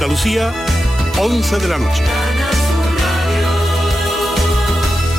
Andalucía, 11 de la noche.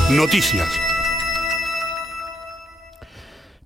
Noticias.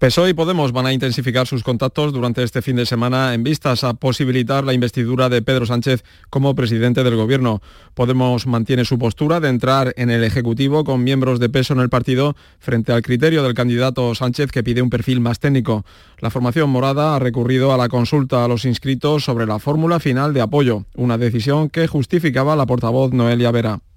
PSOE y Podemos van a intensificar sus contactos durante este fin de semana en vistas a posibilitar la investidura de Pedro Sánchez como presidente del Gobierno. Podemos mantiene su postura de entrar en el Ejecutivo con miembros de peso en el partido frente al criterio del candidato Sánchez que pide un perfil más técnico. La formación morada ha recurrido a la consulta a los inscritos sobre la fórmula final de apoyo, una decisión que justificaba la portavoz Noelia Vera.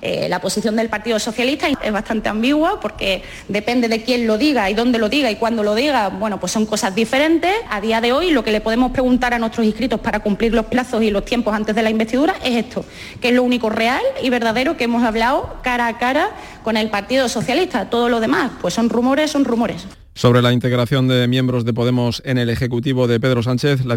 Eh, la posición del Partido Socialista es bastante ambigua porque depende de quién lo diga y dónde lo diga y cuándo lo diga, bueno, pues son cosas diferentes. A día de hoy lo que le podemos preguntar a nuestros inscritos para cumplir los plazos y los tiempos antes de la investidura es esto, que es lo único real y verdadero que hemos hablado cara a cara con el Partido Socialista. Todo lo demás, pues son rumores, son rumores. Sobre la integración de miembros de Podemos en el Ejecutivo de Pedro Sánchez, la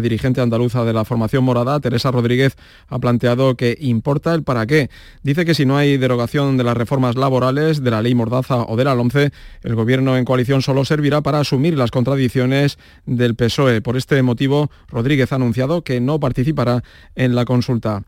dirigente andaluza de la formación morada, Teresa Rodríguez, ha planteado que importa el para qué. Dice que si no hay derogación de las reformas laborales, de la ley Mordaza o de la LOMCE, el Gobierno en coalición solo servirá para asumir las contradicciones del PSOE. Por este motivo, Rodríguez ha anunciado que no participará en la consulta.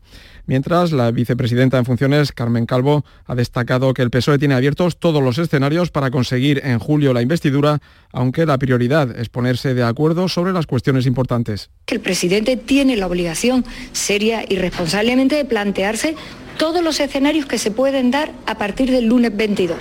Mientras, la vicepresidenta en funciones, Carmen Calvo, ha destacado que el PSOE tiene abiertos todos los escenarios para conseguir en julio la investidura, aunque la prioridad es ponerse de acuerdo sobre las cuestiones importantes. El presidente tiene la obligación seria y responsablemente de plantearse todos los escenarios que se pueden dar a partir del lunes 22.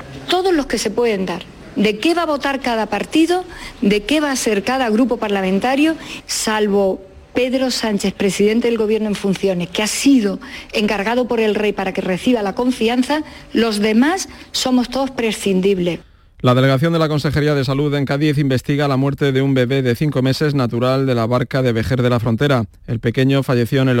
Todos los que se pueden dar de qué va a votar cada partido, de qué va a ser cada grupo parlamentario, salvo Pedro Sánchez, presidente del Gobierno en funciones, que ha sido encargado por el rey para que reciba la confianza, los demás somos todos prescindibles. La delegación de la Consejería de Salud en Cádiz investiga la muerte de un bebé de cinco meses natural de la barca de Vejer de la Frontera. El pequeño falleció en el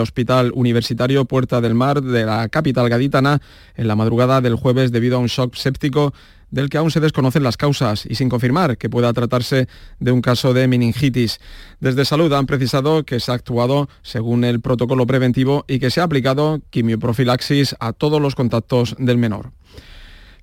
Hospital Universitario Puerta del Mar de la capital gaditana en la madrugada del jueves debido a un shock séptico del que aún se desconocen las causas y sin confirmar que pueda tratarse de un caso de meningitis. Desde Salud han precisado que se ha actuado según el protocolo preventivo y que se ha aplicado quimioprofilaxis a todos los contactos del menor.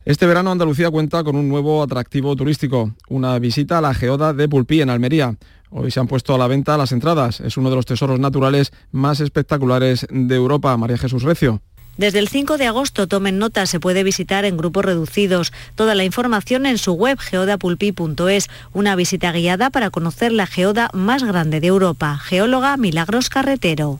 Este verano Andalucía cuenta con un nuevo atractivo turístico, una visita a la geoda de Pulpí en Almería. Hoy se han puesto a la venta las entradas. Es uno de los tesoros naturales más espectaculares de Europa. María Jesús Recio. Desde el 5 de agosto, tomen nota, se puede visitar en grupos reducidos. Toda la información en su web geodapulpi.es, una visita guiada para conocer la geoda más grande de Europa. Geóloga Milagros Carretero.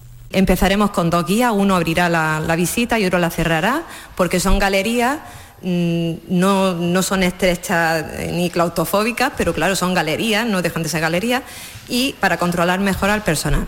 Empezaremos con dos guías, uno abrirá la, la visita y otro la cerrará, porque son galerías no, no, son estrechas ni claustrofóbicas, pero claro, son galerías, no dejan de ser galerías, y para controlar mejor al personal.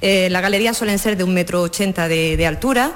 Eh, las galerías suelen ser de un metro ochenta de, de altura,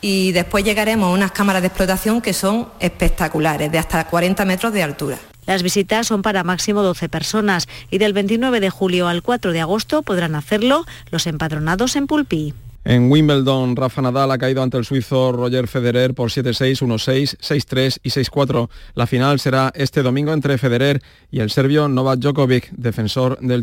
y después llegaremos a unas cámaras de explotación que son espectaculares, de hasta 40 metros de altura. Las visitas son para máximo 12 personas y del 29 de julio al 4 de agosto podrán hacerlo los empadronados en Pulpí. En Wimbledon, Rafa Nadal ha caído ante el suizo Roger Federer por 7-6, 1-6, 6-3 y 6-4. La final será este domingo entre Federer y el serbio Novak Djokovic, defensor del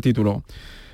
título.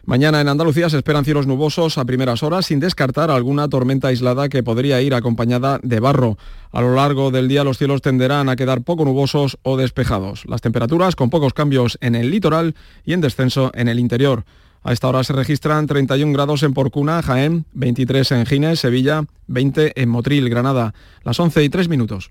Mañana en Andalucía se esperan cielos nubosos a primeras horas sin descartar alguna tormenta aislada que podría ir acompañada de barro. A lo largo del día los cielos tenderán a quedar poco nubosos o despejados. Las temperaturas con pocos cambios en el litoral y en descenso en el interior. A esta hora se registran 31 grados en Porcuna, Jaén, 23 en Gines, Sevilla, 20 en Motril, Granada. Las 11 y 3 minutos.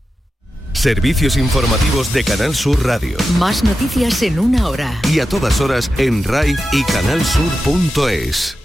Servicios informativos de Canal Sur Radio. Más noticias en una hora. Y a todas horas en RAI y canalsur.es.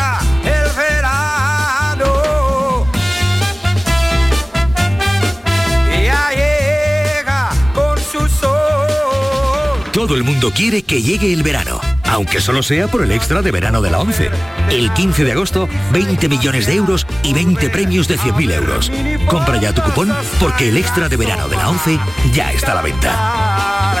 Todo el mundo quiere que llegue el verano, aunque solo sea por el extra de verano de la 11. El 15 de agosto, 20 millones de euros y 20 premios de 100.000 euros. Compra ya tu cupón porque el extra de verano de la 11 ya está a la venta.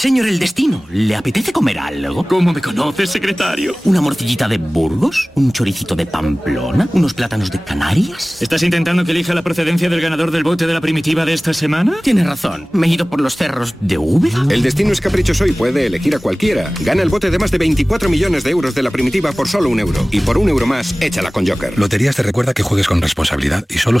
Señor El Destino, ¿le apetece comer algo? ¿Cómo me conoces, secretario? ¿Una morcillita de Burgos? ¿Un choricito de Pamplona? ¿Unos plátanos de Canarias? ¿Estás intentando que elija la procedencia del ganador del bote de la primitiva de esta semana? Tienes razón, me he ido por los cerros de Úbeda. El destino es caprichoso y puede elegir a cualquiera. Gana el bote de más de 24 millones de euros de la primitiva por solo un euro. Y por un euro más, échala con Joker. Loterías te recuerda que juegues con responsabilidad y solo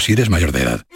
si eres mayor de edad.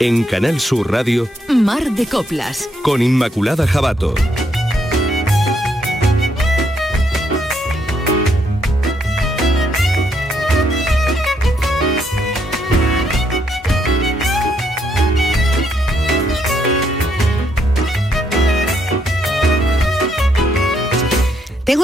En Canal Sur Radio, Mar de Coplas. con Inmaculada Jabato.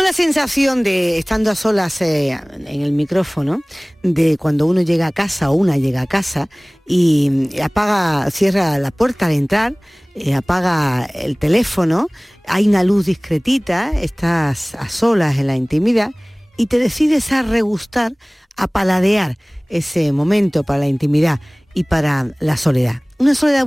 La sensación de, estando a solas eh, en el micrófono, de cuando uno llega a casa o una llega a casa y apaga, cierra la puerta al entrar, eh, apaga el teléfono, hay una luz discretita, estás a solas en la intimidad y te decides a regustar, a paladear ese momento para la intimidad y para la soledad. Una soledad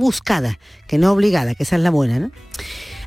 buscada, que no obligada, que esa es la buena, ¿no?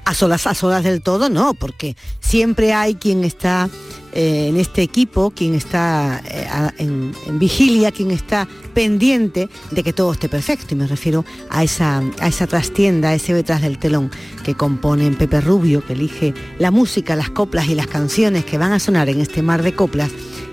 A solas, a solas del todo, no, porque siempre hay quien está eh, en este equipo, quien está eh, en, vigilia, quien está pendiente de que todo esté perfecto. Y me refiero a esa, a esa trastienda, a ese detrás del telón que componen Pepe Rubio, que elige la música, las coplas y las canciones que van a sonar en este mar de coplas.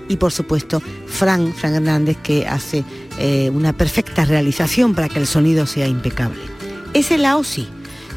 Y por supuesto, Fran, Fran Hernández, que hace eh, una perfecta realización para que el sonido sea impecable. Es el AOSI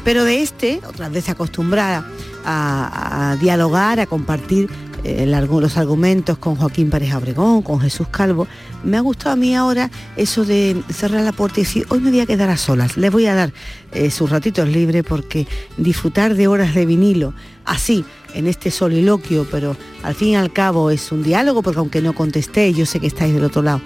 pero de este, otras veces acostumbrada a, dialogar, a compartir eh, los argumentos con Joaquín Pérez Abregón, con Jesús Calvo, me ha gustado a mí ahora eso de cerrar la puerta y decir, hoy me voy a quedar a solas, les voy a dar eh, sus ratitos libres porque disfrutar de horas de vinilo así, en este soliloquio, pero al fin y al cabo es un diálogo, porque aunque no contesté, yo sé que estáis del otro lado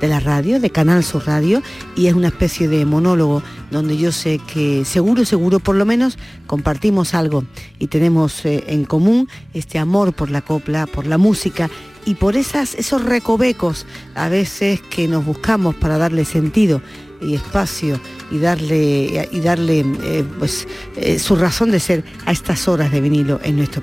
de la radio, de Canal Sur Radio, y es una especie de monólogo donde yo sé que seguro, seguro, por lo menos compartimos algo y tenemos eh, en común este amor por la copla, por la música y por esos recovecos a veces que nos buscamos para darle sentido y espacio y darle, y darle eh, pues, eh, su razón de ser a estas horas de vinilo en nuestro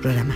programa.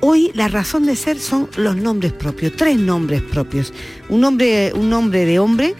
Hoy la razón de ser son los nombres propios, tres nombres propios. Un nombre, un nombre de hombre,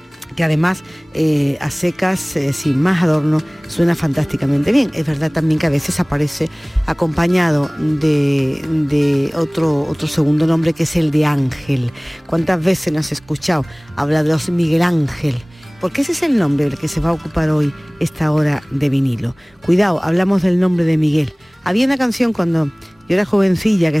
que además eh, a secas, sin más adorno, suena fantásticamente bien. Es verdad también que a veces aparece acompañado de, de, otro, otro segundo nombre que es el de Ángel. ¿Cuántas veces nos has escuchado hablar de los Miguel Ángel? Porque ese es el nombre del que se va a ocupar hoy esta hora de vinilo. Cuidado, hablamos del nombre de Miguel. Había una canción cuando yo era jovencilla que,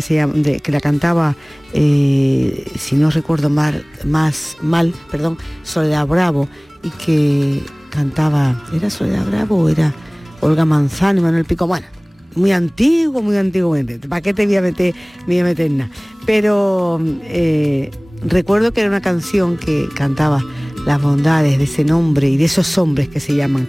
se que la cantaba, eh, si no recuerdo mal, más mal, perdón, Soledad Bravo, y que cantaba, ¿era Soledad Bravo o era Olga Manzano Manuel Pico? Bueno, muy antiguo, muy antiguo. ¿Para qué te voy a meter, me voy a meter nada? Pero eh, recuerdo que era una canción que cantaba las bondades de ese nombre y de esos hombres que se llaman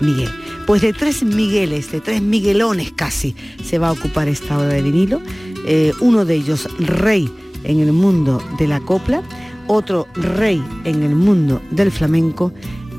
Miguel. Pues de tres Migueles, de tres Miguelones casi, se va a ocupar esta hora de vinilo. Eh, uno de ellos rey en el mundo de la copla, otro rey en el mundo del flamenco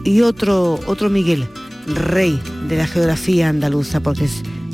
y otro, otro Miguel, rey de la geografía andaluza, porque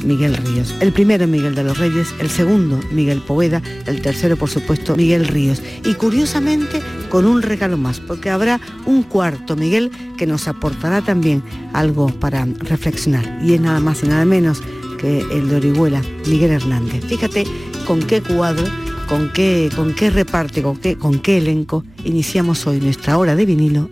Miguel Ríos. El primero Miguel de los Reyes, el segundo Miguel Poveda, el tercero por supuesto Miguel Ríos. Y curiosamente con un regalo más, porque habrá un cuarto Miguel que nos aportará también algo para reflexionar. Y es nada más y nada menos que el de Orihuela, Miguel Hernández. Fíjate con qué cuadro, con qué, con qué reparte, con qué, con qué elenco iniciamos hoy nuestra hora de vinilo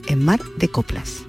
en Mar de Coplas.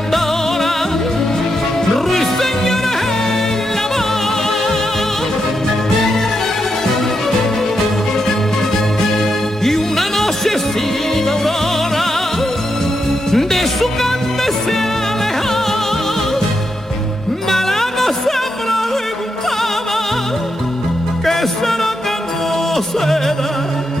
love.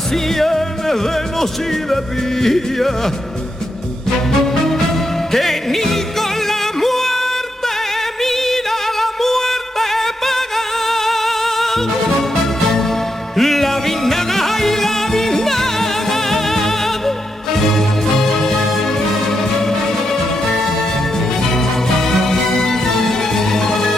De noche y de día,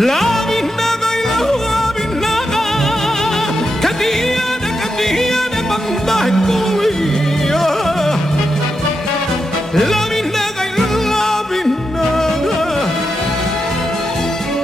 La biznaga y la biznaga que tiene, que tiene banda en Colombia. La biznaga y la biznaga,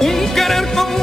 un querer como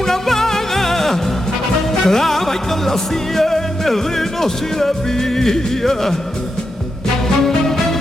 una vaga, clava y con las sienes de noche la vía.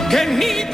Que ni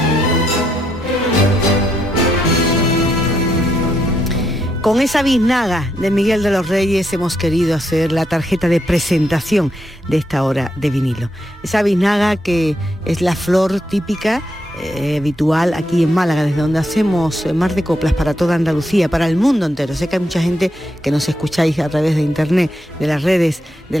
Con esa biznaga de Miguel de los Reyes hemos querido hacer la tarjeta de presentación de esta hora de vinilo. Esa biznaga que es la flor típica eh, habitual aquí en Málaga, desde donde hacemos eh, mar de coplas para toda Andalucía, para el mundo entero. Sé que hay mucha gente que nos escucháis a través de internet, de las redes, de,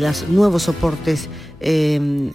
los nuevos soportes eh,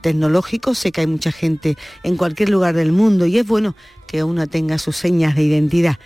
tecnológicos. Sé que hay mucha gente en cualquier lugar del mundo y es bueno que uno tenga sus señas de identidad.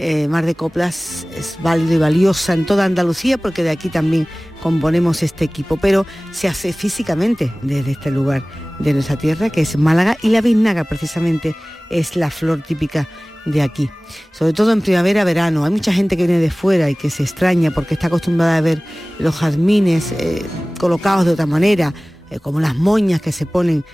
Eh, Mar de Coplas es válido y valiosa en toda Andalucía porque de aquí también componemos este equipo, pero se hace físicamente desde este lugar de nuestra tierra, que es Málaga, y la biznaga precisamente es la flor típica de aquí. Sobre todo en primavera, verano. Hay mucha gente que viene de fuera y que se extraña porque está acostumbrada a ver los jazmines eh, colocados de otra manera, eh, como las moñas que se ponen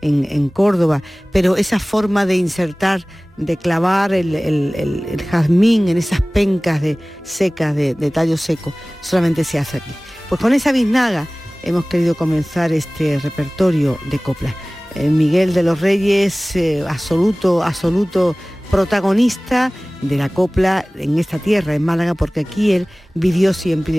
en, Córdoba, pero esa forma de insertar, de clavar el jazmín en esas pencas de, secas de, de, tallo seco, solamente se hace aquí. Pues con esa biznaga hemos querido comenzar este repertorio de coplas. Eh, Miguel de los Reyes, eh, absoluto, absoluto protagonista de la copla en esta tierra, en Málaga, porque aquí él vivió siempre y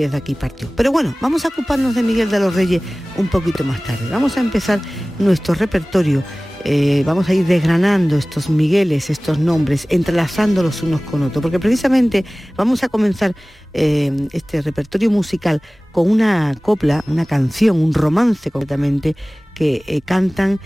desde aquí partió. Pero bueno, vamos a ocuparnos de Miguel de los Reyes un poquito más tarde. Vamos a empezar nuestro repertorio. Eh, vamos a ir desgranando estos Migueles, estos nombres, entrelazándolos unos con otros, porque precisamente vamos a comenzar eh, este repertorio musical con una copla, una canción, un romance completamente, que eh, cantan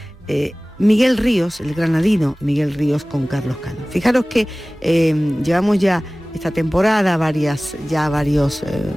Miguel Ríos, el granadino Miguel Ríos con Carlos Cano. Fijaros que eh, llevamos ya esta temporada varias, ya varios, eh,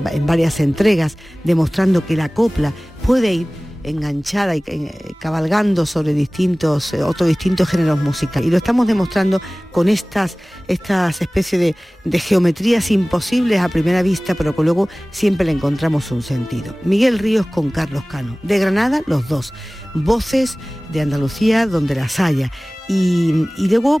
en varias entregas, demostrando que la copla puede ir enganchada y eh, cabalgando sobre distintos, eh, otros distintos géneros musicales. Y lo estamos demostrando con estas, estas especies de, de, geometrías imposibles a primera vista, pero que luego siempre le encontramos un sentido. Miguel Ríos con Carlos Cano. De Granada, los dos. Voces de Andalucía donde las haya. Y, y luego,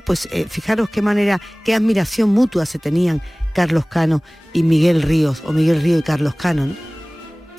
pues eh, fijaros qué manera, qué admiración mutua se tenían Carlos Cano y Miguel Ríos, o Miguel Ríos y Carlos Cano. ¿no?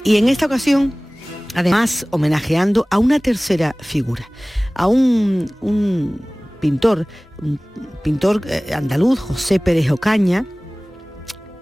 Y en esta ocasión además homenajeando a una tercera figura, a un, pintor, un pintor eh, andaluz, José Pérez Ocaña,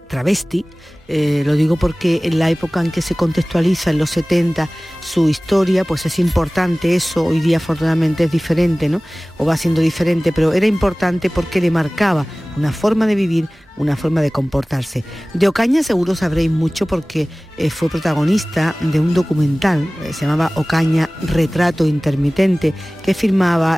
travesti, eh, lo digo porque en la época en que se contextualiza, en los 70, su historia, pues es importante eso, hoy día afortunadamente es diferente, ¿no? O va siendo diferente, pero era importante porque le marcaba una forma de vivir, una forma de comportarse. De Ocaña seguro sabréis mucho porque eh, fue protagonista de un documental, eh, se llamaba Ocaña Retrato Intermitente, que firmaba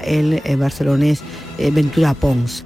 el eh, Ventura Pons.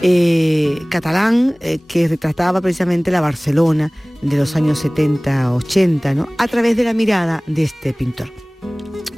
Eh, catalán eh, que retrataba precisamente la Barcelona de los años 70-80, ¿no? a través de la mirada de este pintor.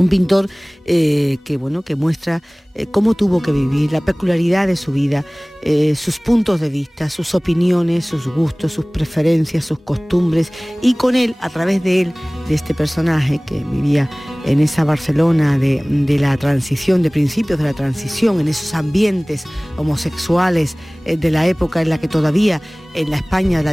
Un pintor eh, que, bueno, que muestra eh, cómo tuvo que vivir, la peculiaridad de su vida, eh, sus puntos de vista, sus opiniones, sus gustos, sus preferencias, sus costumbres y con él, a través de él, de este personaje que vivía en esa Barcelona de, de la transición, de principios de la transición, en esos ambientes homosexuales de la época en la que todavía en la España de la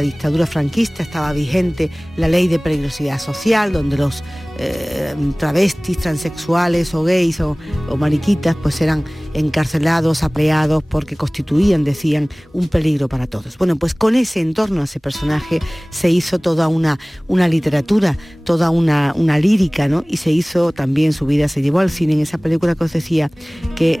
dictadura franquista estaba vigente la ley de peligrosidad social, donde los eh, travestis, transexuales o gays o, o mariquitas, pues eran encarcelados, apleados, porque constituían, decían, un peligro para todos. Bueno, pues con ese entorno, ese personaje, se hizo toda una, una literatura, toda una, una lírica, ¿no? Y se hizo también su vida, se llevó al cine en esa película que os decía que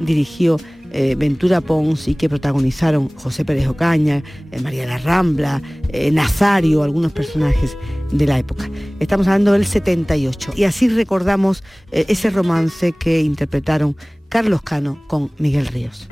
dirigió eh, Ventura Pons y que protagonizaron José Pérez Ocaña, eh, María la Rambla, eh, Nazario, algunos personajes de la época. Estamos hablando del 78 y así recordamos eh, ese romance que interpretaron Carlos Cano con Miguel Ríos.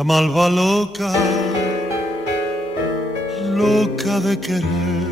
Era malva loca, loca de querer.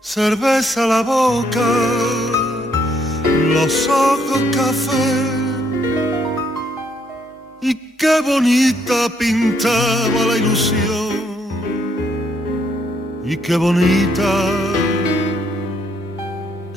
Cerveza la boca, los ojos café. Y qué bonita pintaba la ilusión. Y qué bonita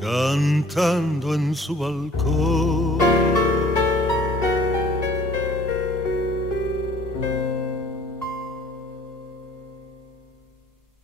cantando en su balcón.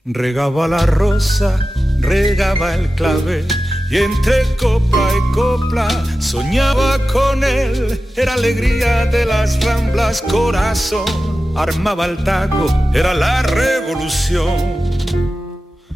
Regaba la rosa, regaba el clavel y entre copla y copla soñaba con él. Era alegría de las ramblas, corazón, armaba el taco, era la revolución.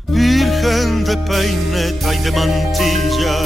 Virgen de peineta y de mantilla,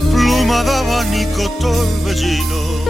pluma de abanico torbellino.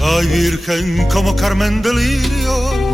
Ay, virgen como Carmen de Lirio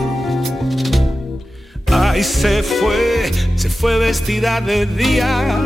Ay, se fue, se fue vestida de día,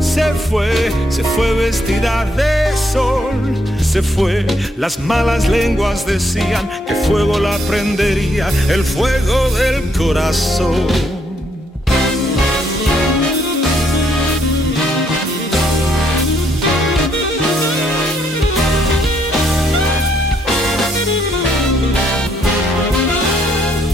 se fue, se fue vestida de sol, se fue, las malas lenguas decían que fuego la prendería, el fuego del corazón.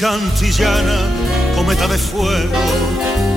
Cantillana, cometa de fuego,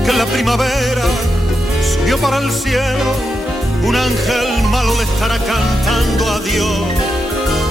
que en la primavera subió para el cielo, un ángel malo le estará cantando a Dios,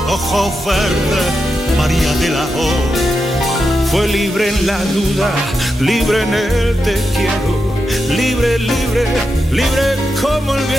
ojos verdes, María de la O. Fue libre en la duda, libre en el te quiero, libre, libre, libre como el.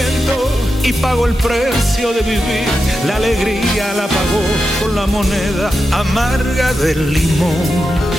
Y pagó el precio de vivir, la alegría la pagó con la moneda amarga del limón.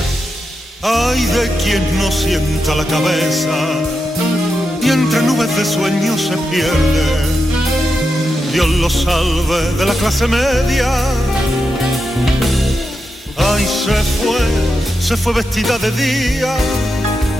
Ay de quien no sienta la cabeza y entre nubes de sueños se pierde. Dios lo salve de la clase media. Ay, se fue, se fue vestida de día.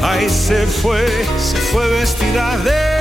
Ay, se fue, se fue vestida de.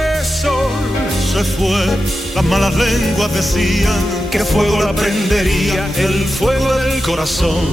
Se fue, las malas lenguas decían que fuego la prendería, el fuego del corazón.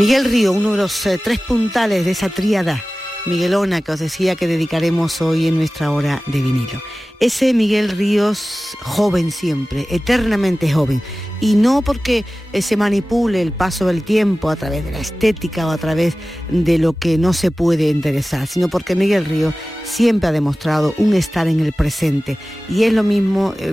Miguel Río, uno de los eh, tres puntales de esa tríada Miguelona que os decía que dedicaremos hoy en nuestra hora de vinilo. Ese Miguel Ríos joven siempre, eternamente joven. Y no porque eh, se manipule el paso del tiempo a través de la estética o a través de lo que no se puede interesar, sino porque Miguel Ríos siempre ha demostrado un estar en el presente. Y es lo mismo eh,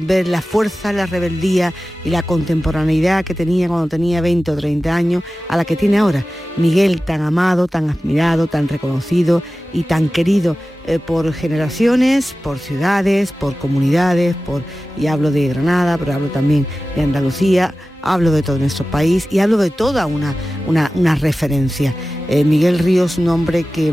ver la fuerza, la rebeldía y la contemporaneidad que tenía cuando tenía 20 o 30 años a la que tiene ahora. Miguel tan amado, tan admirado, tan reconocido y tan querido eh, por generaciones, por ciudades, por comunidades, por, y hablo de Granada, pero hablo también de Andalucía, hablo de todo nuestro país y hablo de toda una, una, una referencia. Eh, Miguel Ríos, un hombre que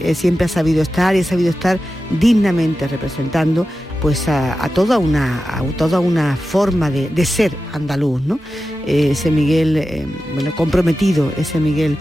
eh, siempre ha sabido estar y ha sabido estar dignamente representando pues a, toda, una, a toda una forma de, de ser andaluz, ¿no? Eh, ese Miguel, bueno, comprometido, ese Miguel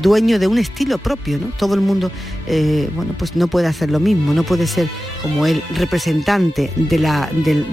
dueño de un estilo propio, ¿no? Todo el mundo, eh, bueno, pues no puede hacer lo mismo, no puede ser como él representante del,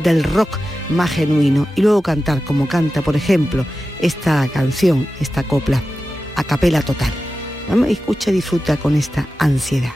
del rock más genuino y luego cantar como canta, por ejemplo, esta canción, esta copla, a capela total. Escucha y disfruta con esta ansiedad.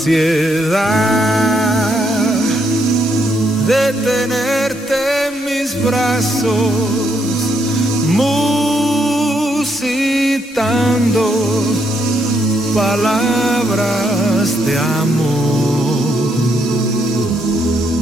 Ansiedad de tenerte en mis brazos, musitando palabras de amor,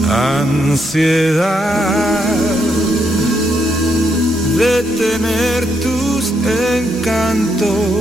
ansiedad de tener tus encantos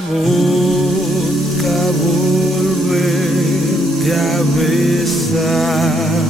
boca volverte a besar.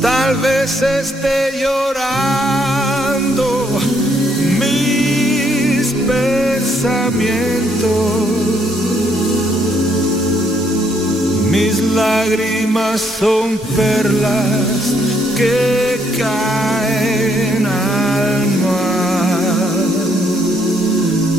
Tal vez esté llorando mis pensamientos. Mis lágrimas son perlas que caen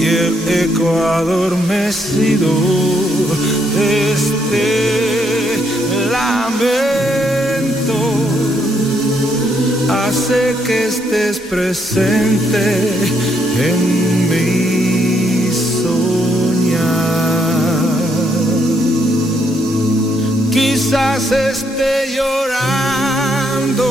y el eco adormecido de este lamento hace que estés presente en mi soñar. Quizás esté llorando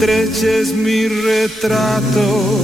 Estreches mi retrato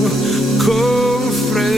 con frenesí.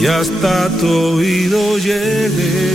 Y hasta tu oído llegue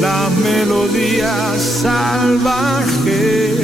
la melodía salvaje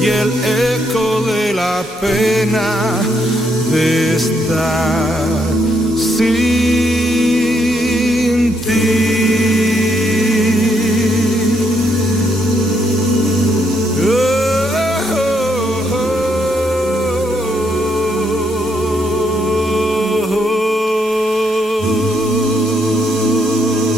y el eco de la pena de estar sin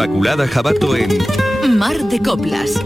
Inmaculada Jabato en Mar de Coplas.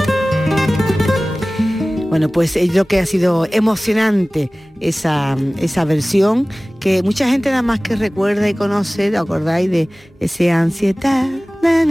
Bueno, pues yo creo que ha sido emocionante esa, esa versión que mucha gente nada más que recuerda y conoce, ¿te acordáis de ese ansiedad? Na,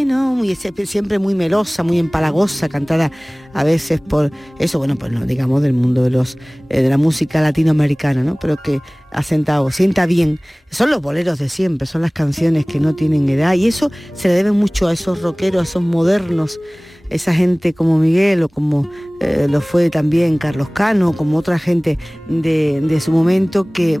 ese- siempre muy melosa, muy empalagosa, cantada a veces por eso, bueno, pues no digamos del mundo de los eh, de la música latinoamericana, ¿no? Pero que ha sentado, sienta bien. Son los boleros de siempre, son las canciones que no tienen edad y eso se le debe mucho a esos rockeros, a esos modernos esa gente como Miguel o como eh, lo fue también Carlos Cano, como otra gente de, su momento que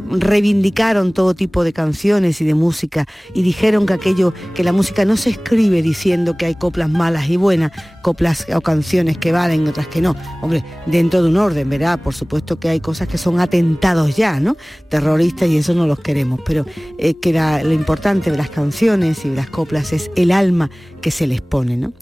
reivindicaron todo tipo de canciones y de música y dijeron que aquello, que la música no se escribe diciendo que hay coplas malas y buenas, coplas o canciones que valen y otras que no. Hombre, dentro de un orden, ¿verdad? Por supuesto que hay cosas que son atentados ya, ¿no? Terroristas y eso no los queremos, pero eh, que lo importante de las canciones y de las coplas es el alma que se les pone, ¿no?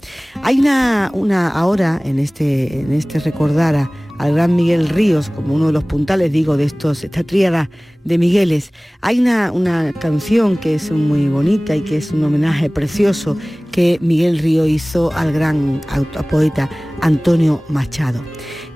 Hay una, una ahora en este recordar a- al gran Miguel Ríos como uno de los puntales, digo, de estos, esta tríada de Migueles. Hay una, una canción que es muy bonita y que es un homenaje precioso que Miguel Ríos hizo al gran poeta Antonio Machado.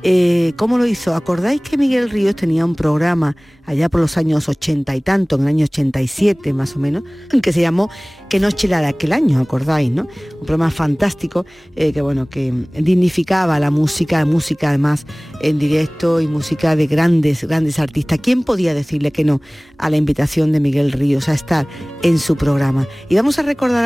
Eh, ¿Cómo lo hizo? ¿Acordáis que Miguel Ríos tenía un programa allá por los años 80 y tanto, en el año 87 más o menos, que se llamó Que noche la de aquel año, acordáis, ¿no? Un programa fantástico eh, que bueno, que dignificaba la música, música además en directo y música de grandes, grandes artistas. ¿Quién podía decirle que no a la invitación de Miguel Ríos a estar en su programa? Y vamos a recordar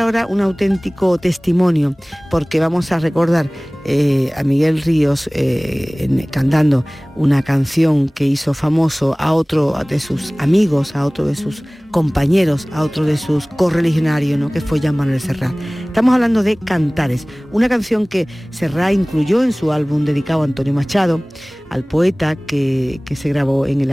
ahora un auténtico testimonio, porque vamos a recordar eh, a Miguel Ríos eh, cantando una canción que hizo famoso a otro de sus amigos, a otro de sus compañeros, a otro de sus correligionarios, ¿no? que fue Jean Manuel Serrat. Estamos hablando de Cantares, una canción que Serrat incluyó en su álbum dedicado a Antonio Machado, al poeta que, se grabó en el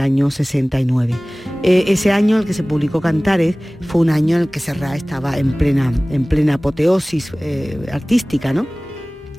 año 69. Eh, ese año en el que se publicó Cantares fue un año en el que Serrat estaba en plena, en plena apoteosis eh, artística, ¿no?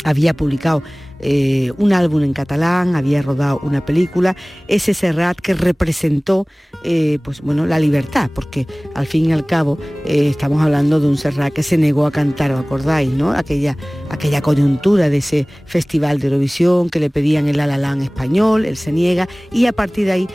había publicado eh, un álbum en catalán, había rodado una película, ese Serrat que representó eh, pues, bueno, la libertad, porque al fin y al cabo eh, estamos hablando de un Serrat que se negó a cantar, ¿os acordáis? ¿no? Aquella, aquella coyuntura de ese festival de Eurovisión que le pedían el alalán español, él se niega, y a partir de ahí,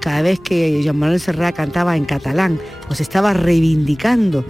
cada vez que Jean Manuel Serrat cantaba en catalán, pues estaba reivindicando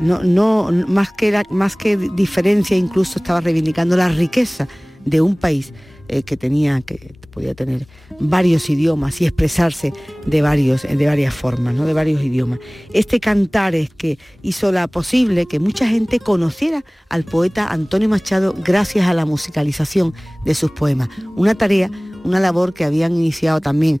no, más, que más que diferencia incluso estaba reivindicando la riqueza de un país eh, que tenía, que podía tener varios idiomas y expresarse de, varios, de varias formas, ¿no? de varios idiomas. Este cantar es que hizo la posible que mucha gente conociera al poeta Antonio Machado gracias a la musicalización de sus poemas. Una tarea una labor que habían iniciado también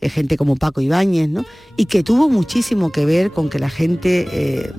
eh, gente como Paco Ibáñez, ¿no? y que tuvo muchísimo que ver con que la gente eh,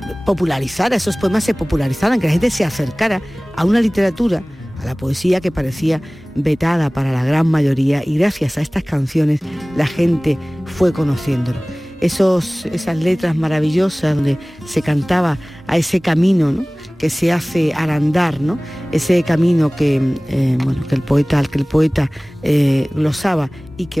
popularizara, esos poemas se popularizaran, que la gente se acercara a una literatura la poesía que parecía vetada para la gran mayoría y gracias a estas canciones la gente fue conociéndolo. Esos, esas letras maravillosas donde se cantaba a ese camino que se hace al andar, ¿no? ese camino que, eh, bueno, que el poeta, que el poeta eh, glosaba y que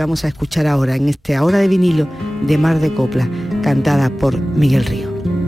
vamos a escuchar ahora en este Ahora de vinilo de Mar de Copla, cantada por Miguel Río.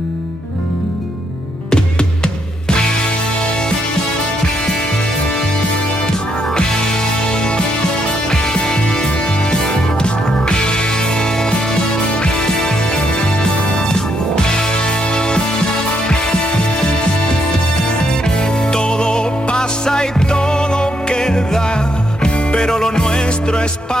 otro espacio.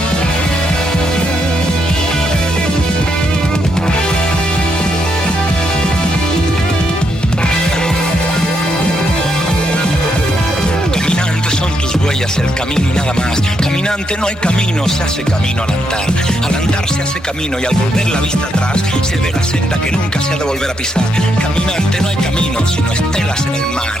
El camino y nada más. Caminante no hay camino, se hace camino al andar. Al andar se hace camino y al volver la vista atrás se ve la senda que nunca se ha de volver a pisar. Caminante no hay camino, sino estelas en el mar.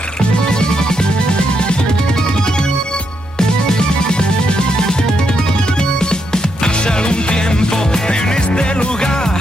Hace algún tiempo en este lugar,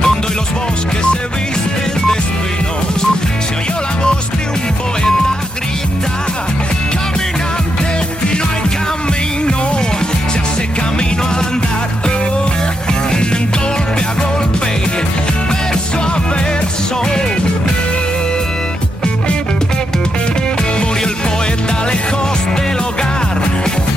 donde los bosques se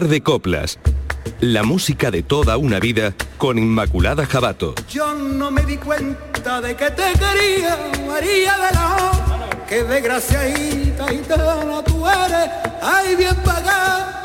Mar de Coplas. La música de toda una vida con Inmaculada Jabato. Yo no me di cuenta de que te quería, María de la que desgraciadita gitana tú eres, ay bien pagada,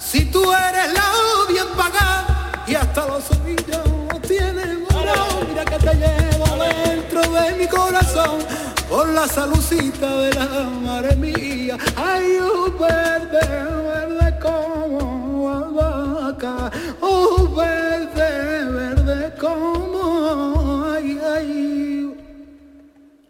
si tú eres la bien pagada, y hasta los ovillos tienen oro, mira que te llevo dentro de mi corazón, por la salucita de la madre mía, ay un verde,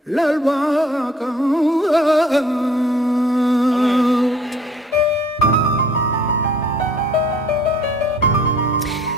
la.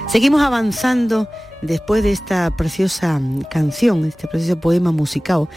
Seguimos avanzando después de esta preciosa canción, este precioso poema musical.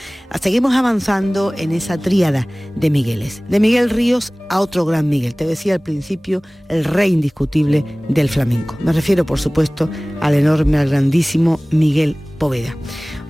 Seguimos avanzando en esa tríada de Migueles. De Miguel Ríos a otro gran Miguel. Te decía al principio, el rey indiscutible del flamenco. Me refiero, por supuesto, al enorme, al grandísimo Miguel Poveda.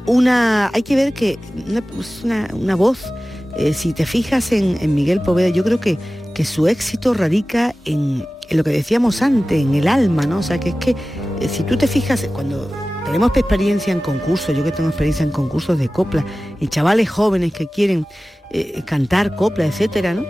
Una, hay que ver que una, pues una, voz, eh, si te fijas en, Miguel Poveda, yo creo que, que su éxito radica en, en lo que decíamos antes, en el alma, ¿no? O sea, que es que eh, si tú te fijas, cuando tenemos experiencia en concursos, yo que tengo experiencia en concursos de copla, y chavales jóvenes que quieren eh, cantar copla, etcétera, ¿no?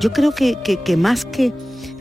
Yo creo que, que más que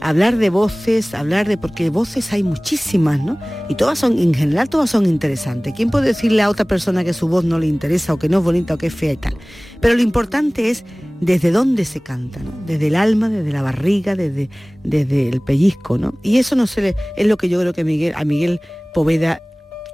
hablar de voces, hablar de, porque voces hay muchísimas, ¿no? Y todas son, en general, todas son interesantes. ¿Quién puede decirle a otra persona que su voz no le interesa o que no es bonita o que es fea y tal? Pero lo importante es desde dónde se canta, ¿no? Desde el alma, desde la barriga, desde, desde el pellizco, ¿no? Y eso no se le, es lo que yo creo que Miguel, a Miguel Poveda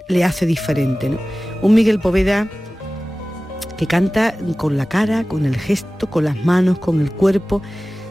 le hace diferente, ¿no? Un Miguel Poveda que canta con la cara, con el gesto, con las manos, con el cuerpo,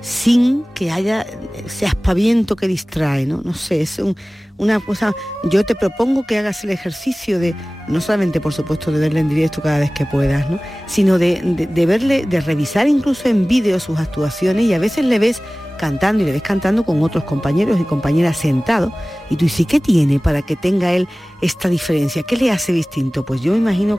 sin que haya ese aspaviento que distrae, ¿no? No sé, es un, una cosa, yo te propongo que hagas el ejercicio de, no solamente por supuesto de verle en directo cada vez que puedas, ¿no? sino de, de, de verle, de revisar incluso en vídeo sus actuaciones y a veces le ves cantando y le ves cantando con otros compañeros y compañeras sentados y tú dices, ¿qué tiene para que tenga él esta diferencia? ¿Qué le hace distinto? Pues yo imagino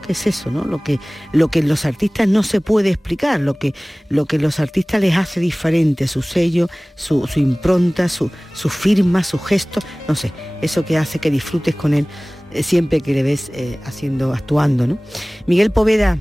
que es eso, ¿no? Lo que, lo que los artistas no se puede explicar, lo que, lo que los artistas les hace diferente, su sello, su, su impronta, su, su firma, su gesto, no sé, eso que hace que disfrutes con él eh, siempre que le ves eh, haciendo, actuando, ¿no? Miguel Poveda,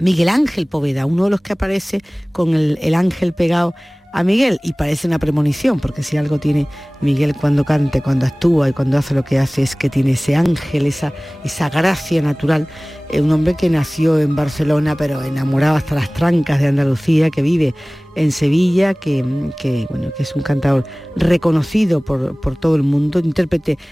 Miguel Ángel Poveda, uno de los que aparece con el, el ángel pegado a Miguel y parece una premonición, porque si algo tiene Miguel cuando cante, cuando actúa y cuando hace lo que hace es que tiene ese ángel, esa, esa gracia natural. Es un hombre que nació en Barcelona, pero enamorado hasta las trancas de Andalucía, que vive en Sevilla, que, que, bueno, que es un cantador reconocido por, por, todo el mundo, intérprete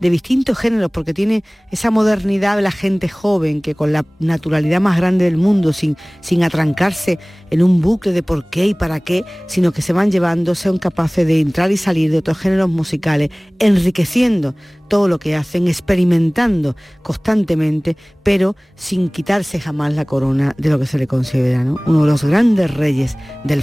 de distintos géneros, porque tiene esa modernidad de la gente joven, que con la naturalidad más grande del mundo, sin, sin atrancarse en un bucle de por qué y para qué, sino que se van llevando, son capaces de entrar y salir de otros géneros musicales, enriqueciendo todo lo que hacen, experimentando constantemente, pero sin quitarse jamás la corona de lo que se le considera ¿no? uno de los grandes reyes del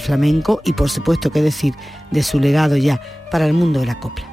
flamenco y por supuesto que decir de su legado ya para el mundo de la copla.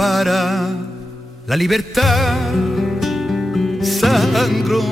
Para la libertad. Sangro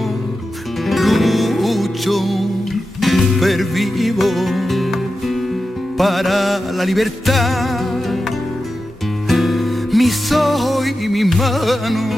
lucho pervivo para la libertad. Mis ojos y mis manos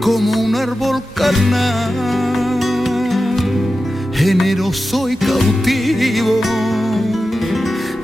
como un árbol carnal. Generoso y cautivo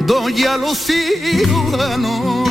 doy a los ciudadanos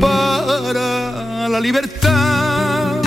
para la libertad.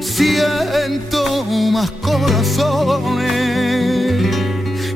Siento más corazones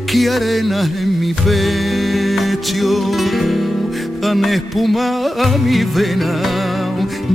que arena en mi pecho, dan espuma a mi vena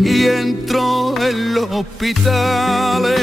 y entro en los hospitales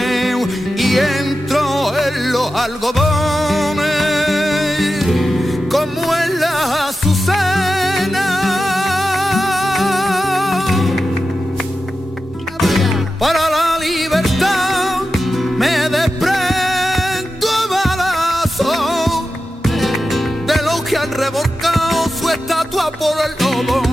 y entro en los algodones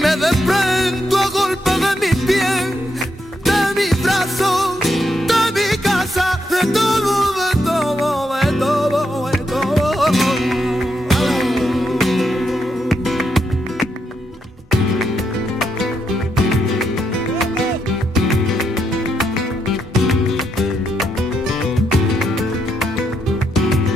me the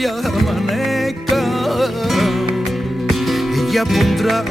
vacía amanezca, ella pondrá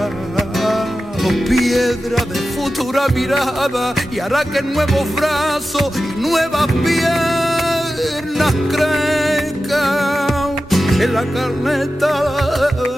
dos piedras de futura mirada y hará que nuevos brazos y nuevas piernas crezcan en la carneta.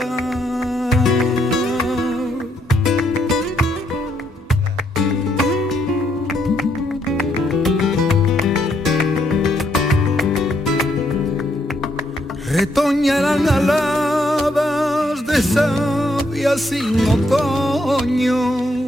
Retoñarán aladas de sabia sin otoño,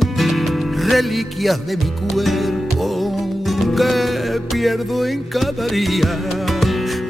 reliquias de mi cuerpo que pierdo en cada día,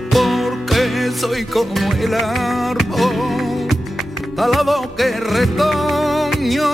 porque soy como el árbol talado que retoño,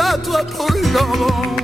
estatua por lobo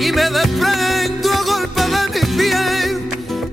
y me desprendo a golpe de mis pies,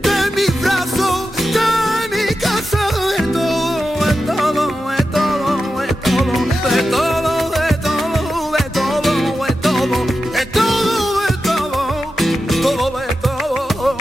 de mis brazos, de mi casa, de todo, de todo, de todo, de todo, de todo, de todo, de todo, de todo, de todo, de todo, todo de todo.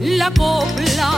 La copla,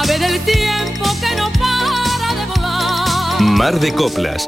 ave del tiempo que no para de volar. Mar de Coplas.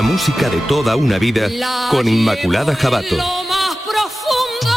La música de toda una vida con Inmaculada Jabato. Lo más profundo.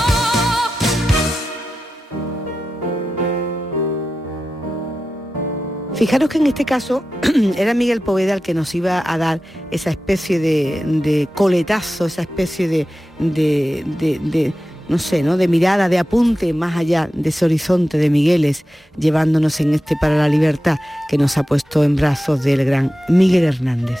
Fijaros que en este caso era Miguel Poveda el que nos iba a dar esa especie de, de coletazo, esa especie de, de- de- de, no sé, ¿no? de mirada, de apunte más allá de ese horizonte de Migueles, llevándonos en este para la libertad que nos ha puesto en brazos del gran Miguel Hernández.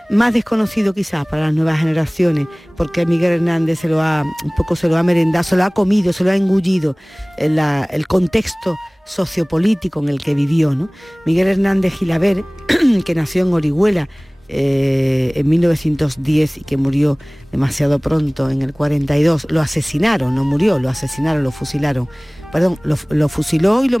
Más desconocido quizás para las nuevas generaciones, porque Miguel Hernández se lo ha, un poco se lo ha merendado, se lo ha comido, se lo ha engullido el contexto sociopolítico en el que vivió. ¿no? Miguel Hernández Gilaber, que nació en Orihuela eh, en 1910 y que murió demasiado pronto en el 42, lo asesinaron, no murió, lo asesinaron, lo fusilaron, perdón, lo, fusiló y lo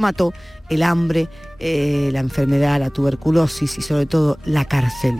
mató el hambre, eh, la enfermedad, la tuberculosis y sobre todo la cárcel.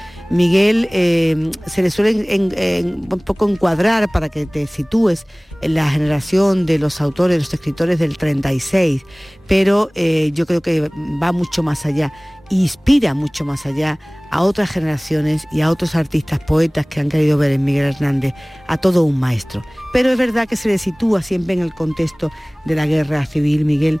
Miguel eh, se le suele un poco encuadrar para que te sitúes en la generación de los autores, los escritores del 36, pero yo creo que va mucho más allá, inspira mucho más allá a otras generaciones y a otros artistas, poetas que han querido ver en Miguel Hernández a todo un maestro. Pero es verdad que se le sitúa siempre en el contexto de la guerra civil. Miguel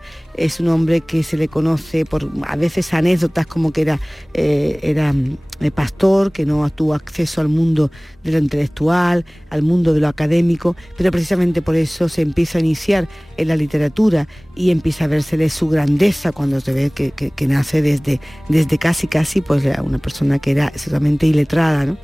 es un hombre que se le conoce por a veces anécdotas como que era, eh, mm, eh, pastor, que no tuvo acceso al mundo de lo intelectual, al mundo de lo académico, pero precisamente por eso se empieza a iniciar en la literatura y empieza a vérsele su grandeza cuando se ve que, que- nace desde, desde casi casi pues una persona que era absolutamente iletrada.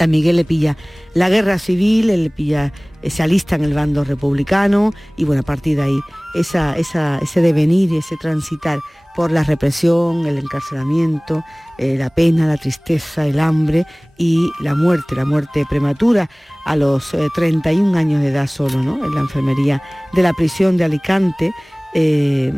A Miguel le pilla la guerra civil, él pilla, eh, se alista en el bando republicano y bueno, a partir de ahí esa, ese devenir, ese transitar por la represión, el encarcelamiento, eh, la pena, la tristeza, el hambre y la muerte, la muerte prematura a los eh, 31 años de edad solo, ¿no? En la enfermería de la prisión de Alicante, eh,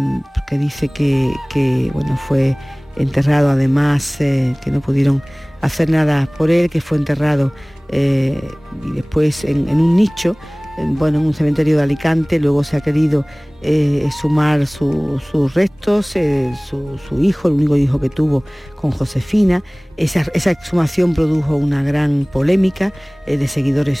porque dice que, bueno, fue enterrado además, eh, que no pudieron hacer nada por él, que fue enterrado eh, y después en, un nicho, bueno, en un cementerio de Alicante, luego se ha querido eh, sumar su- sus restos, eh, su, hijo, el único hijo que tuvo con Josefina, esa, esa exhumación produjo una gran polémica eh, de seguidores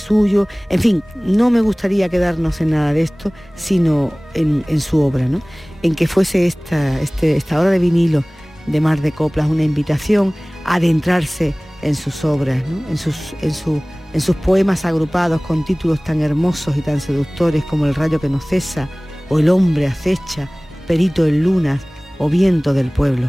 suyos, en fin, no me gustaría quedarnos en nada de esto, sino en, su obra, ¿no? en que fuese esta, este- esta hora de vinilo de Mar de Coplas una invitación a adentrarse en sus obras, ¿no? en, sus, en, su- en sus poemas agrupados con títulos tan hermosos y tan seductores como El rayo que no cesa, o El hombre acecha, Perito en lunas, o Viento del pueblo,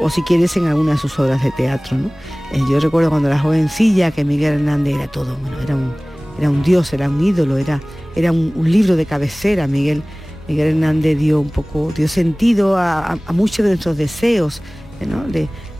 o si quieres en alguna de sus obras de teatro. ¿no? Eh, yo recuerdo cuando era jovencilla que Miguel Hernández era todo, era un, era un dios, era un ídolo, era, era un, un libro de cabecera, Miguel Miguel Hernández dio un poco, dio sentido a, muchos de nuestros deseos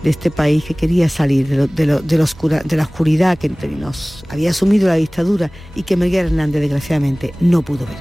de, este país que quería salir de, la oscuridad que nos había asumido la dictadura y que Miguel Hernández desgraciadamente no pudo ver.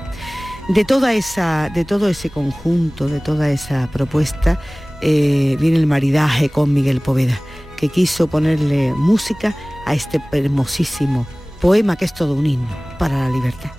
De, toda esa, de todo ese conjunto, de toda esa propuesta, eh, viene el maridaje con Miguel Poveda, que quiso ponerle música a este hermosísimo poema que es todo un himno para la libertad.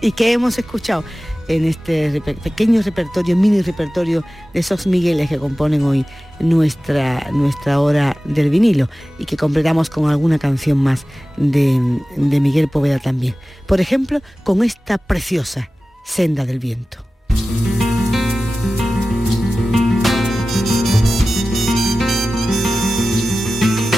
Y que hemos escuchado en este pequeño repertorio, mini repertorio de esos Migueles que componen hoy nuestra, nuestra hora del vinilo y que completamos con alguna canción más de, de Miguel Poveda también. Por ejemplo, con esta preciosa Senda del Viento.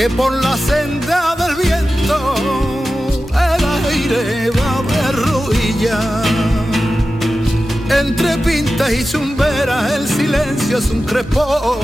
Que por la senda del viento el aire va de ruilla. Entre pintas y chumberas el silencio es un crepón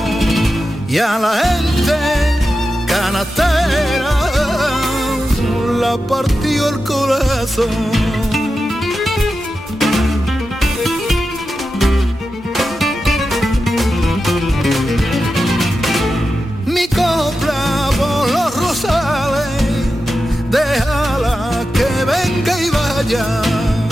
y a la gente canatera la partió el corazón.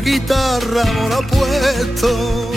Guitarra me ha puesto,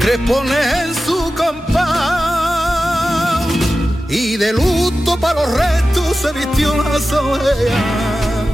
crepones en su compás y de luto para los restos se vistió la soledad.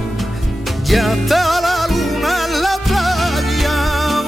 Ya está la luna en la playa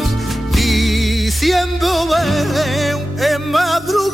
diciendo en madrugada.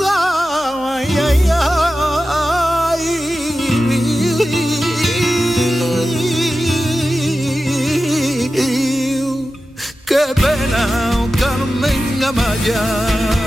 Carmen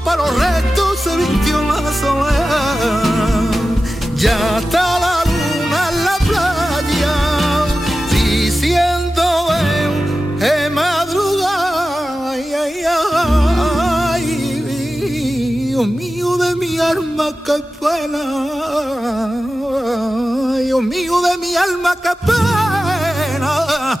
Dios mío de mi alma, qué pena,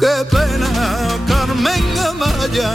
qué pena, Carmen Amaya.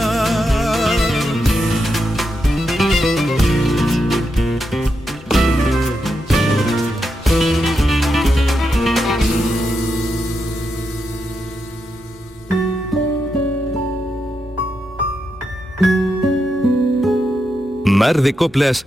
Mar de Coplas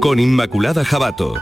con Inmaculada Jabato.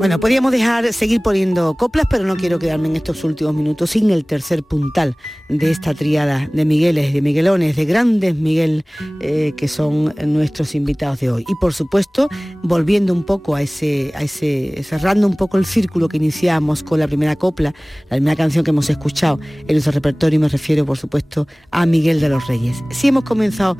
Bueno, podríamos dejar, seguir poniendo coplas, pero no quiero quedarme en estos últimos minutos sin el tercer puntal de esta triada de Migueles, de Miguelones, de grandes Miguel, eh, que son nuestros invitados de hoy. Y por supuesto, volviendo un poco a ese, a ese, cerrando un poco el círculo que iniciamos con la primera copla, la primera canción que hemos escuchado en nuestro repertorio, y me refiero, por supuesto, a Miguel de los Reyes. Si hemos comenzado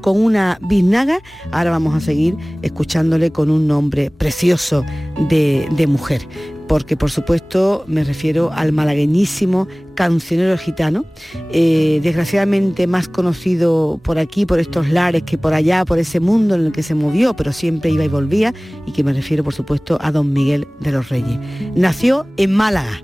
con una biznaga, ahora vamos a seguir escuchándole con un nombre precioso de, de mujer porque por supuesto me refiero al malagueñísimo cancionero gitano, eh, desgraciadamente más conocido por aquí, por estos lares, que por allá, por ese mundo en el que se movió, pero siempre iba y volvía, y que me refiero por supuesto a don Miguel de los Reyes. Nació en Málaga,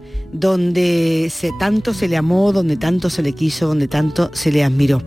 donde tanto se le amó, donde tanto se le quiso, donde tanto se le admiró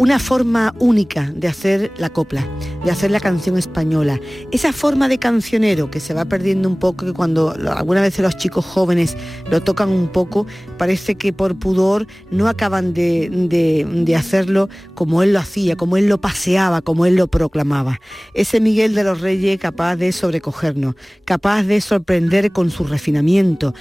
una forma única de hacer la copla, de hacer la canción española. Esa forma de cancionero que se va perdiendo un poco, que cuando alguna vez los chicos jóvenes lo tocan un poco, parece que por pudor no acaban de, hacerlo como él lo hacía, como él lo paseaba, como él lo proclamaba. Ese Miguel de los Reyes capaz de sobrecogernos, capaz de sorprender con su refinamiento,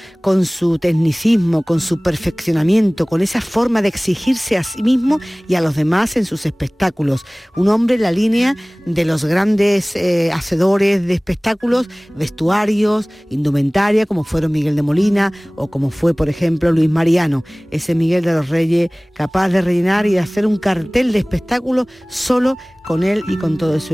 con su tecnicismo, con su perfeccionamiento, con esa forma de exigirse a sí mismo y a los demás en sus espectáculos. Un hombre en la línea de los grandes eh, hacedores de espectáculos, vestuarios, indumentaria, como fueron Miguel de Molina o como fue, por ejemplo, Luis Mariano, ese Miguel de los Reyes capaz de rellenar y de hacer un cartel de espectáculos solo con él y con todo su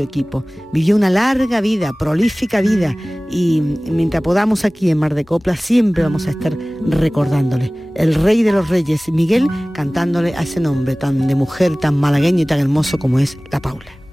equipo. Vivió una larga vida, prolífica vida y mientras podamos aquí en Mar de Copla siempre vamos a estar recordándole. El rey de los reyes, Miguel, cantándole a ese nombre tan de mujer, tan malagueño y tan hermoso como es la Paula.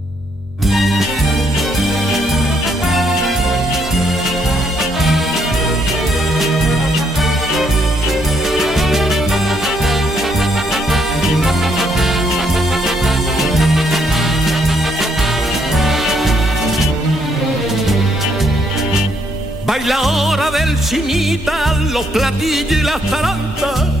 Baila hora del chinita, los platillos y las tarantas.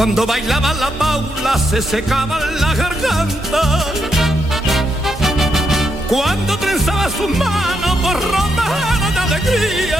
Cuando bailaba la paula se secaban las gargantas. Cuando trenzaba sus manos por romper de alegría.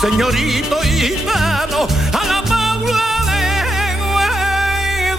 Señorito y gitano, a la paula le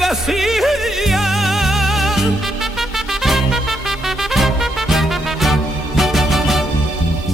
decía.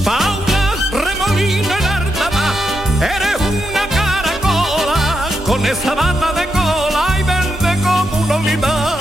Paula Remolino el Artaba, eres con esa bata de cola y verde como un olivar.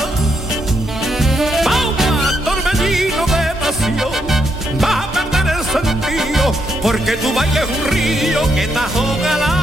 Paula, torbellino de pasión, va a perder el sentido porque tu baile es un río que te ahoga la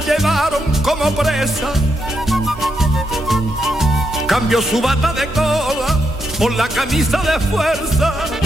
llevaron como presa. Cambió su bata de cola por la camisa de fuerza.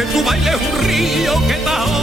Porque tu baile es un río que te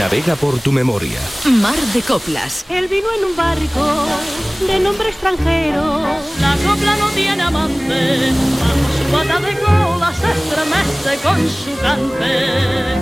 Navega por tu memoria. Mar de coplas. Él vino en un barco de nombre extranjero. La copla no tiene amante. Bajo su pata de cola se estremece con su cante.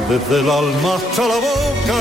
Desde el alma hasta la boca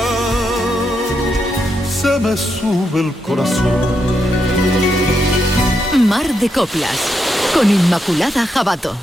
se me sube el corazón. Mar de coplas. Con Inmaculada Jabato.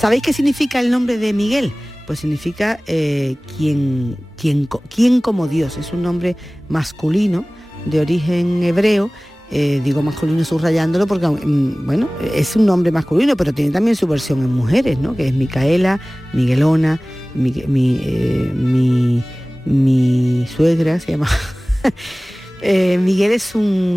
¿Sabéis qué significa el nombre de Miguel? Pues significa eh, quien, quien, quien como Dios. Es un nombre masculino de origen hebreo. eh, digo masculino subrayándolo porque, mm, bueno, es un nombre masculino, pero tiene también su versión en mujeres, ¿no? Que es Micaela, Miguelona, mi, mi, eh, mi- mi suegra se llama Eh, Miguel es un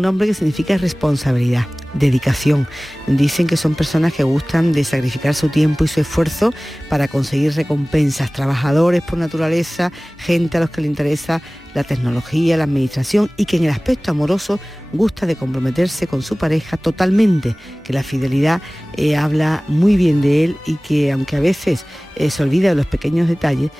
nombre que significa responsabilidad, dedicación. Dicen que son personas que gustan de sacrificar su tiempo y su esfuerzo para conseguir recompensas, trabajadores por naturaleza, gente a los que le interesa la tecnología, la administración y que en el aspecto amoroso gusta de comprometerse con su pareja totalmente, que la fidelidad eh, habla muy bien de él y que aunque a veces eh, se olvida de los pequeños detalles,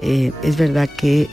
es verdad que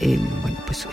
pues,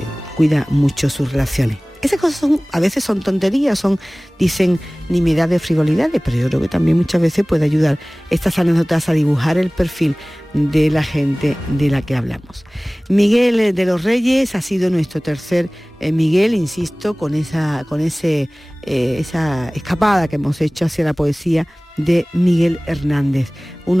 cuida mucho sus relaciones. Esas cosas son, a veces son tonterías, son, dicen, nimiedades, frivolidades, pero yo creo que también muchas veces puede ayudar. Estas anécdotas a dibujar el perfil de la gente de la que hablamos. Miguel eh, de los Reyes ha sido nuestro tercer eh, Miguel, insisto, con esa, con ese, eh, esa escapada que hemos hecho hacia la poesía de Miguel Hernández, un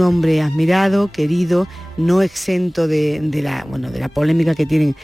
hombre admirado, querido, no exento de, de la, bueno, de la polémica que tienen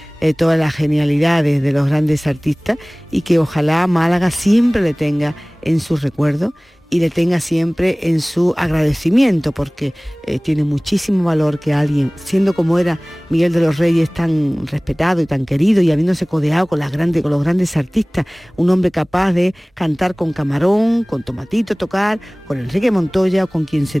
todas las genialidades de los grandes artistas y que ojalá Málaga siempre le tenga en su recuerdo y le tenga siempre en su agradecimiento, porque eh, tiene muchísimo valor que alguien, siendo como era Miguel de los Reyes, tan respetado y tan querido y habiéndose codeado con, las grandes, con los grandes artistas, un hombre capaz de cantar con Camarón, con Tomatito, tocar, con Enrique Montoya con quien se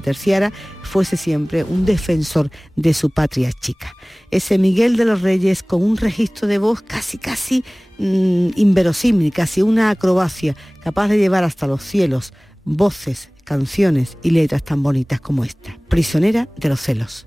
terciara, fuese siempre un defensor de su patria chica. Ese Miguel de los Reyes con un registro de voz casi, casi mm, inverosímil, casi una acrobacia, capaz de llevar hasta los cielos voces, canciones y letras tan bonitas como esta. Prisionera de los celos.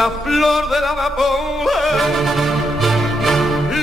la flor de la amapola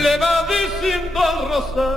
le va diciendo al rosa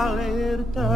alerta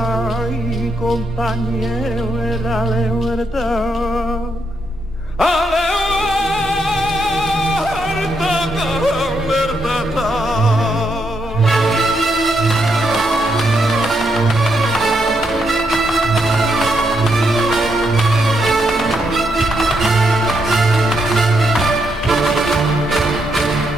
ay compañero dale huerta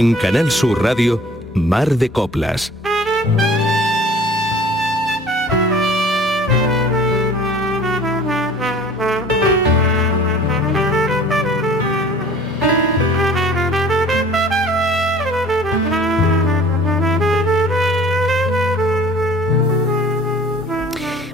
En Canal Sur Radio, Mar de Coplas.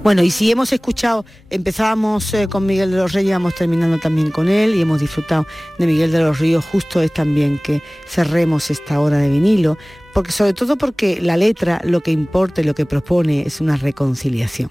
Bueno, y si hemos escuchado, empezábamos eh, con Miguel de los Reyes, vamos terminando también con él y hemos disfrutado de Miguel de los Ríos, justo es también que cerremos esta hora de vinilo, porque sobre todo porque la letra lo que importa y lo que propone es una reconciliación.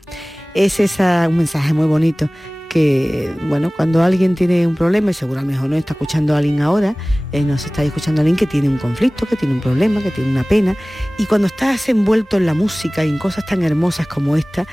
Es esa, un mensaje muy bonito que, bueno, cuando alguien tiene un problema, y seguro no está escuchando a alguien ahora, eh, nos está escuchando a alguien que tiene un conflicto, que tiene un problema, que tiene una pena, y cuando estás envuelto en la música y en cosas tan hermosas como esta,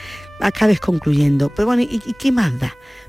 acabes concluyendo. Pero bueno, ¿y, y qué más?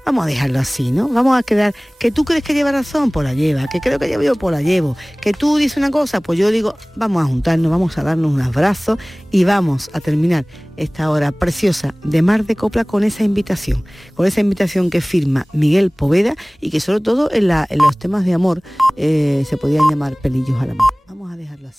Vamos a dejarlo así, ¿no? Vamos a quedar, que tú crees que lleva razón, pues la lleva, que creo que llevo yo, pues la llevo, que tú dices una cosa, pues yo digo, vamos a juntarnos, vamos a darnos un abrazo y vamos a terminar esta hora preciosa de Mar de Copla con esa invitación, con esa invitación que firma Miguel Poveda y que sobre todo en, la- los temas de amor eh, se podían llamar pelillos al amor. Vamos a dejarlo así.